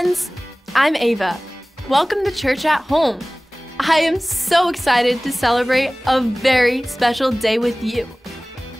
friends! I'm Ava. Welcome to Church at Home. I am so excited to celebrate a very special day with you.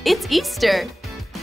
It's Easter,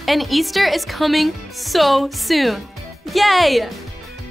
and Easter is coming so soon. Yay!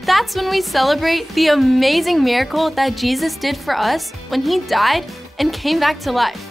That's when we celebrate the amazing miracle that Jesus did for us when he died and came back to life.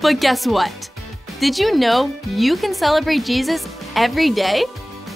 But guess what? Did you know you can celebrate Jesus every day?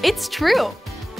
It's true.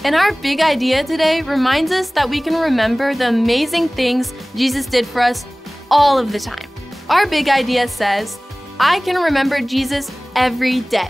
And our big idea today reminds us that we can remember the amazing things Jesus did for us all of the time. Our big idea says, I can remember Jesus every day.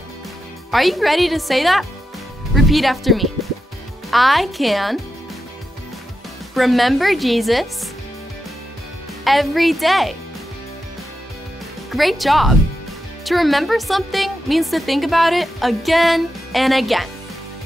Are you ready to say that? Repeat after me. I can remember Jesus every day. Great job. To remember something means to think about it again and again.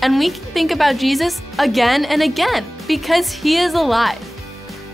And we can think about Jesus again and again because he is alive.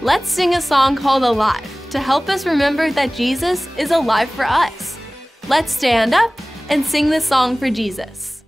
Let's sing a song called Alive to help us remember that Jesus is alive for us. Let's stand up and sing this song for Jesus.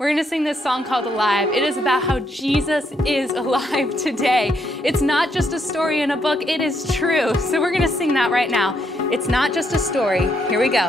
We're going to sing this song called Alive. It is about how Jesus is alive today. It's not just a story in a book, it is true. So we're going to sing that right now. It's not just a story. Here we go.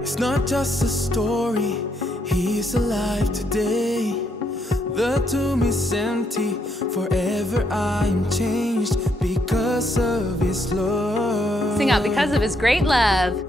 It's not just a story. He's alive today. The tomb is empty, forever I am changed because of His love. Sing out because of His great love.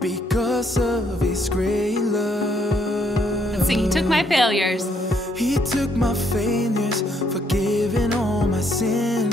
Because of His great love. And sing, He took my failures. He took my failures, forgiving all my sin.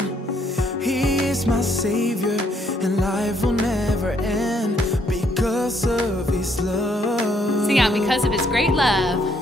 He is my Savior, and life will never end because of His love. Sing out because of His great love.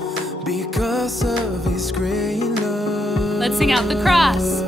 Because of His great love. Let's sing out the cross.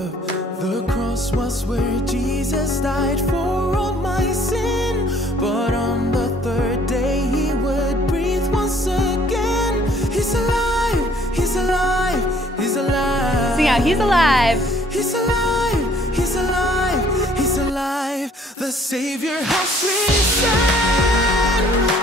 The cross was where Jesus died for all my sin. But on the third day, He would breathe once again. He's alive, He's alive, He's alive. Sing out, He's alive. He's alive, He's alive, He's alive. The Savior has risen.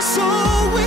So we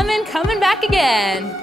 coming, coming back again.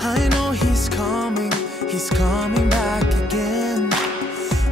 I know he's coming, he's coming back again.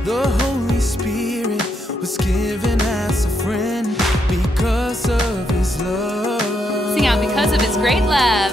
The Holy Spirit was given as a friend because of his love. Sing out because of His great love.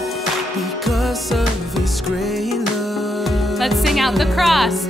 Because of his great love. Let's sing out the cross.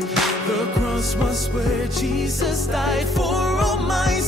The cross was where Jesus died for all my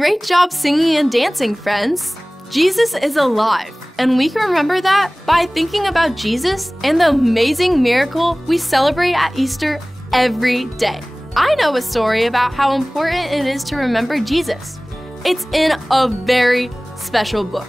Great job singing and dancing, friends! Jesus is alive, and we can remember that by thinking about Jesus and the amazing miracle we celebrate at Easter every day. I know a story about how important it is to remember Jesus. It's in a very special book.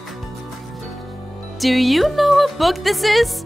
Do you know what book this is?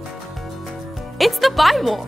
It's the Bible,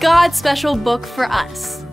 God's special book for us.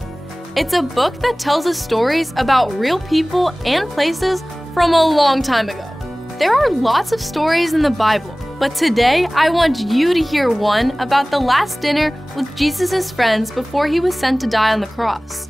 It's a book that tells us stories about real people and places from a long time ago. There are lots of stories in the Bible, but today I want you to hear one about the last dinner with Jesus' friends before he was sent to die on the cross.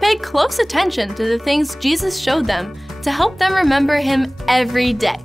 Pay close attention to the things Jesus showed them to help them remember him every day.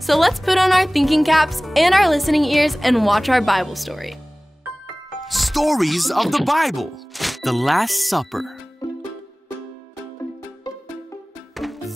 So let's put on our thinking caps and our listening ears and watch our Bible story. Stories of the Bible The Last Supper.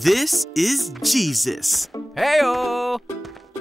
This is Jesus, Heyo!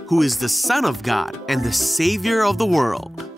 who is the Son of God and the Savior of the world.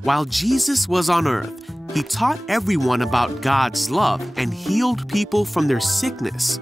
While Jesus was on earth, he taught everyone about God's love and healed people from their sickness.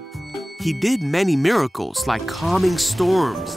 He did many miracles like calming storms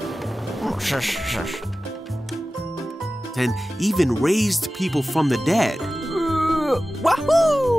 and even raised people from the dead. Uh, wahoo!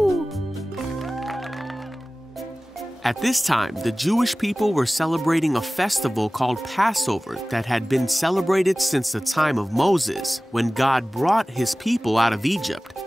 At this time, the Jewish people were celebrating a festival called Passover that had been celebrated since the time of Moses, when God brought his people out of Egypt.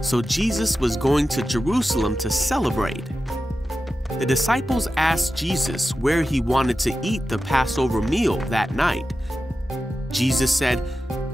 So Jesus was going to Jerusalem to celebrate. The disciples asked Jesus where he wanted to eat the Passover meal that night. Jesus said,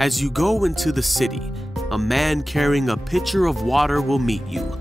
As you go into the city, a man carrying a pitcher of water will meet you.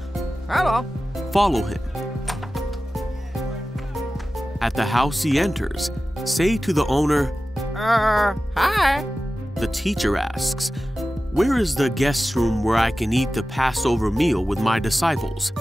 Hello. Follow him. At the house he enters, say to the owner, Uh, hi. the teacher asks, Where is the guest room where I can eat the Passover meal with my disciples?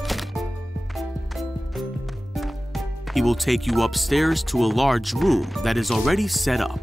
He will take you upstairs to a large room that is already set up.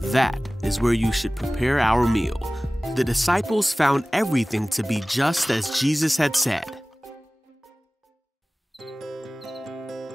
That is where you should prepare our meal. The disciples found everything to be just as Jesus had said.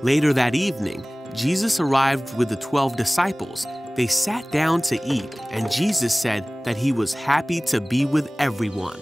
Later that evening, Jesus arrived with the 12 disciples. They sat down to eat, and Jesus said that he was happy to be with everyone.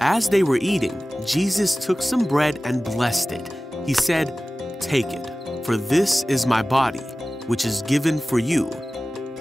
As they were eating, Jesus took some bread and blessed it. He said, Take it, for this is my body, which is given for you.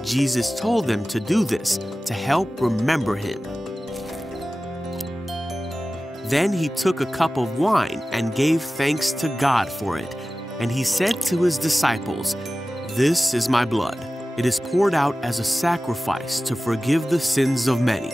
Jesus told them to do this to help remember him. Then he took a cup of wine and gave thanks to God for it. And he said to his disciples, This is my blood. It is poured out as a sacrifice to forgive the sins of many.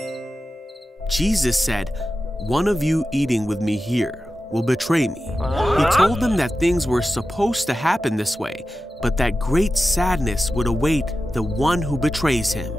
Jesus said, One of you eating with me here will betray me. He told them that things were supposed to happen this way, but that great sadness would await the one who betrays him.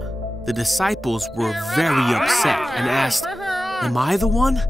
The disciples were very upset and asked, Am I the one?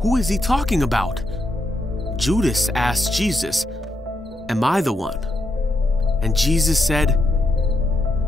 Who is he talking about? Judas asked Jesus, Am I the one? And Jesus said,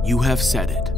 You have said it.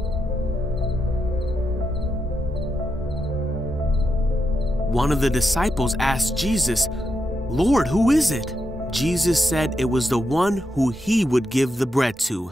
One of the disciples asked Jesus, Lord, who is it? Jesus said it was the one who he would give the bread to.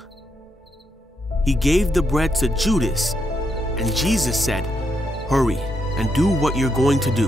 He gave the bread to Judas, and Jesus said, Hurry and do what you're going to do.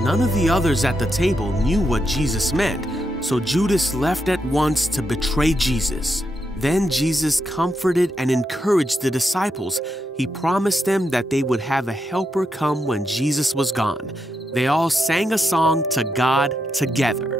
None of the others at the table knew what Jesus meant, so Judas left at once to betray Jesus. Then Jesus comforted and encouraged the disciples. He promised them that they would have a helper come when Jesus was gone. They all sang a song to God together.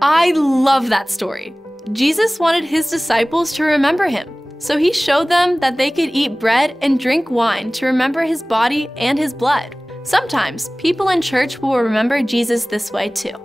I love that story. Jesus wanted his disciples to remember him, so he showed them that they could eat bread and drink wine to remember his body and his blood. Sometimes people in church will remember Jesus this way too.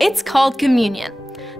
It's called communion.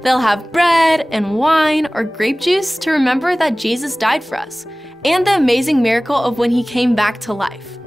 They'll have bread and wine or grape juice to remember that Jesus died for us and the amazing miracle of when he came back to life.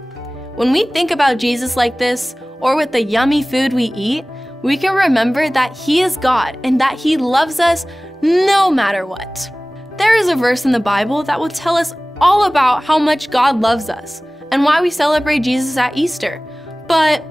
When we think about Jesus like this, or with the yummy food we eat, we can remember that He is God and that He loves us no matter what. There is a verse in the Bible that will tell us all about how much God loves us and why we celebrate Jesus at Easter. But,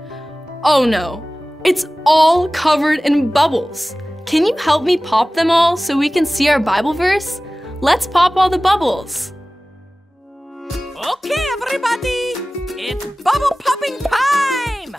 oh no, it's all covered in bubbles. Can you help me pop them all so we can see our Bible verse? Let's pop all the bubbles. Okay, everybody? It's bubble popping time!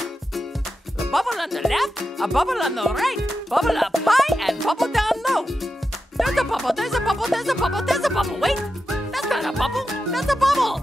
A bubble on the left, a bubble on the right, bubble up high and bubble down low. There's a bubble, there's a bubble, there's a bubble, there's a bubble. Wait, that's not a bubble, that's a bubble.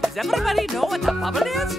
Does everybody know what the bubble is?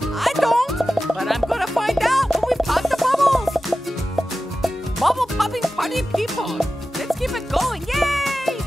I don't, but I'm gonna find out when we pop the bubbles. Bubble popping party people, let's keep it going, yay!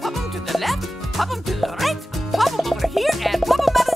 Pop them to the left, pop them to the right, pop them over here, and pop them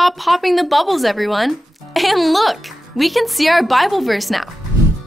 job popping the bubbles, everyone. And look, we can see our Bible verse now.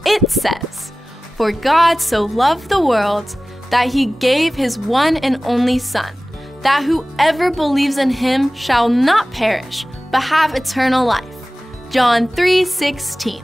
It says, For God so loved the world that he gave his one and only Son, that whoever believes in him shall not perish, but have eternal life. John 3 16.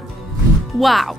Wow,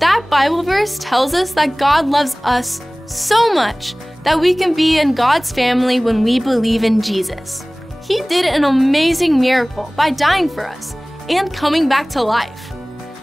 that Bible verse tells us that God loves us so much that we can be in God's family when we believe in Jesus. He did an amazing miracle by dying for us and coming back to life.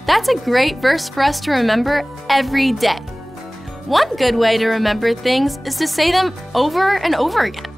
That's a great verse for us to remember every day. One good way to remember things is to say them over and over again.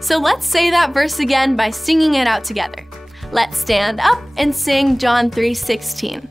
So let's say that verse again by singing it out together. Let's stand up and sing John 3:16.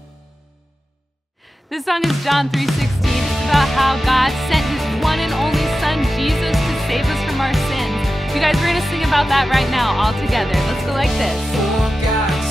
This song is John 3:16. It's about how God sent his about that right now all together. Let's go like this.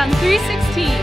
John 3:16.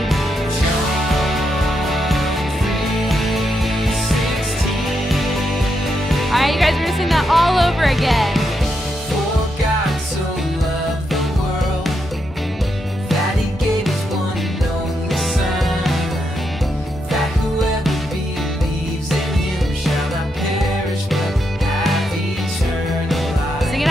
All right, you guys, we're gonna sing that all over again.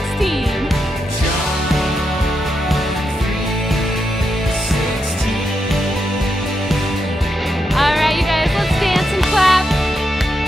3:16. All right, you guys, let's dance and clap.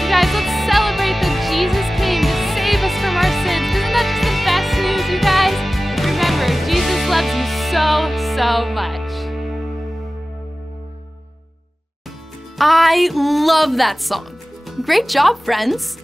You guys, let's celebrate that Jesus came to save us from our sins. Isn't that just the best news, you guys? Remember, Jesus loves you so, so much. I love that song. Great job, friends.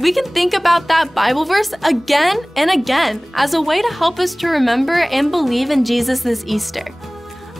We can think about that Bible verse again and again as a way to help us to remember and believe in Jesus this Easter.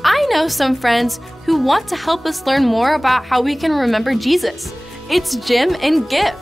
I know some friends who want to help us learn more about how we can remember Jesus. It's Jim and Gift.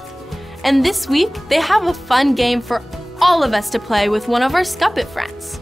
And this week, they have a fun game for all of us to play with one of our Scuppet friends.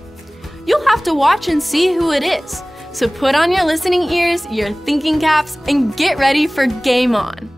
You'll have to watch and see who it is. So put on your listening ears, your thinking caps, and get ready for Game On.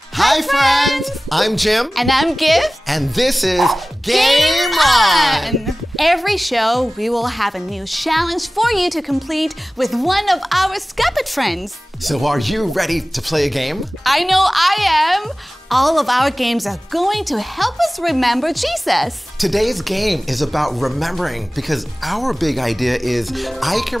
Hi, friends! I'm Jim, And I'm Gift. and this is Game On! Every show, we will have a new challenge for you to complete with one of our Scuppet friends. So, are you ready to play a game? I know I am. All of our games are going to help us remember Jesus. Today's game is about remembering because our big idea is I can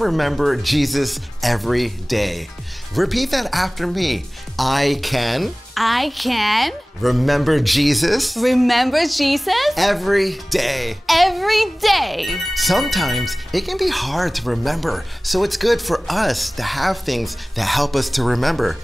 remember Jesus every day. Repeat that after me. I can I can remember Jesus remember Jesus every day. every day. Sometimes it can be hard to remember, so it's good for us to have things that help us to remember.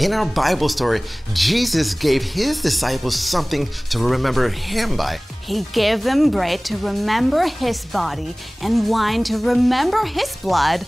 In our Bible story, Jesus gave his disciples something to remember him by. He gave them bread to remember his body and wine to remember his blood.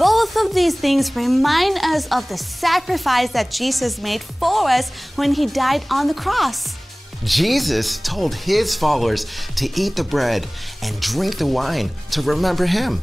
Both of these things remind us of the sacrifice that Jesus made for us when he died on the cross. Jesus told his followers to eat the bread and drink the wine to remember him.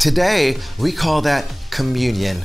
Today, we call that communion.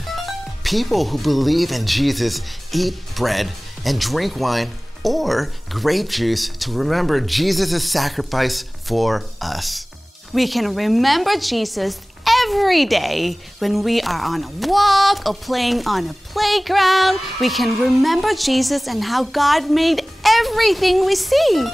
People who believe in Jesus eat bread and drink wine or grape juice to remember Jesus' sacrifice for us. We can remember Jesus every day when we are on a walk or playing on a playground. We can remember Jesus and how God made everything we see.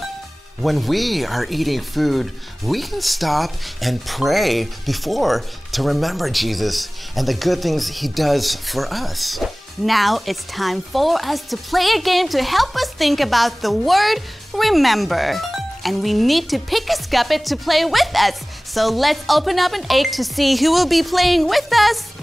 When we are eating food, we can stop and pray before to remember Jesus and the good things he does for us. Now it's time for us to play a game to help us think about the word remember. And we need to pick a scuppet to play with us. So let's open up an egg to see who will be playing with us.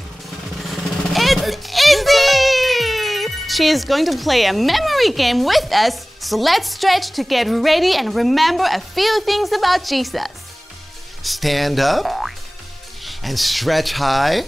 It's Izzy! She is going to play a memory game with us. So let's stretch to get ready and remember a few things about Jesus. Stand up and stretch high.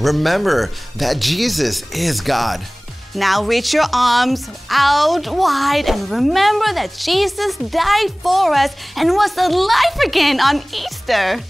Remember that Jesus is God. Now reach your arms out wide and remember that Jesus died for us and was alive again on Easter.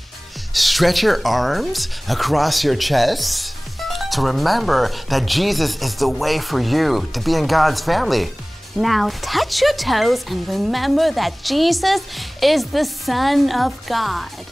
Stretch your arms across your chest to remember that Jesus is the way for you to be in God's family. Now touch your toes and remember that Jesus is the Son of God.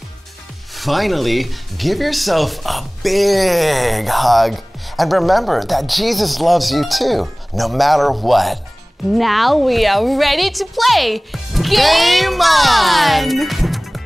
Finally, give yourself a big hug and remember that Jesus loves you too, no matter what. Now we are ready to play Game on!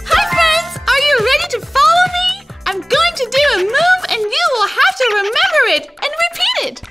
Hi friends, are you ready to follow me? I'm going to do a move and you will have to remember it and repeat it.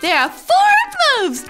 There are four moves.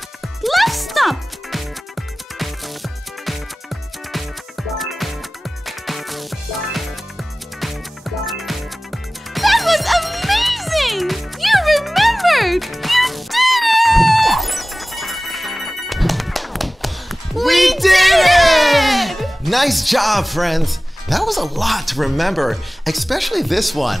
Job, friends. That was a lot to remember, especially this one.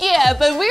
Yeah, but we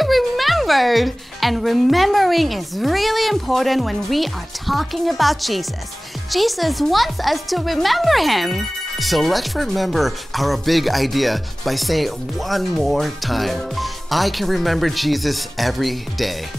remembered. And remembering is really important when we are talking about Jesus. Jesus wants us to remember him. So let's remember our big idea by saying it one more time. I can remember Jesus every day.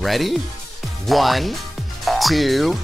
Ready? One, two,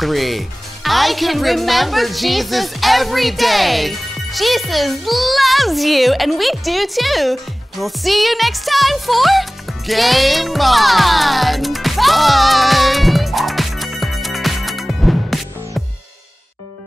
three. I can remember Jesus every day. Jesus loves you, and we do too. We'll see you next time for Game on! Bye!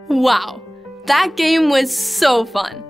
Wow, that game was so fun.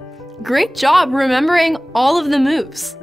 Great job remembering all of the moves.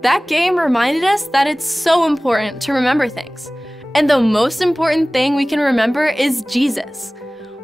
That game reminded us that it's so important to remember things. And the most important thing we can remember is Jesus.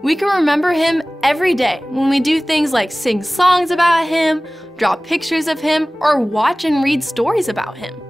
We can remember him every day when we do things like sing songs about him, draw pictures of him, or watch and read stories about him.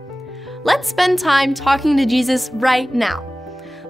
Let's spend time talking to Jesus right now.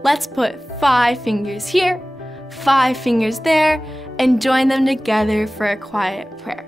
Let's put five fingers here, five fingers there, and join them together for a quiet prayer.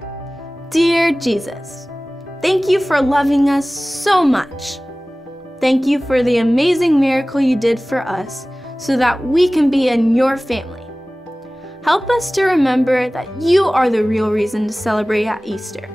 Dear Jesus, thank you for loving us so much. Thank you for the amazing miracle you did for us so that we can be in your family. Help us to remember that you are the real reason to celebrate at Easter.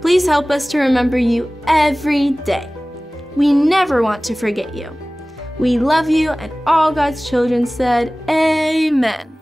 Please help us to remember you every day. We never want to forget you. We love you, and all God's children said, Amen.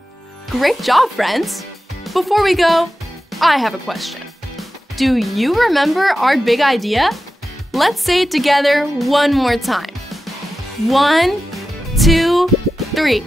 Great job, friends! Before we go, I have a question. Do you remember our big idea? Let's say it together one more time. One, two, three.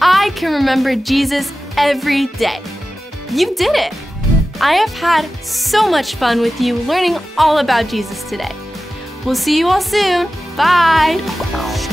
I can remember Jesus every day. You did it! I have had so much fun with you learning all about Jesus today. We'll see you all soon. Bye!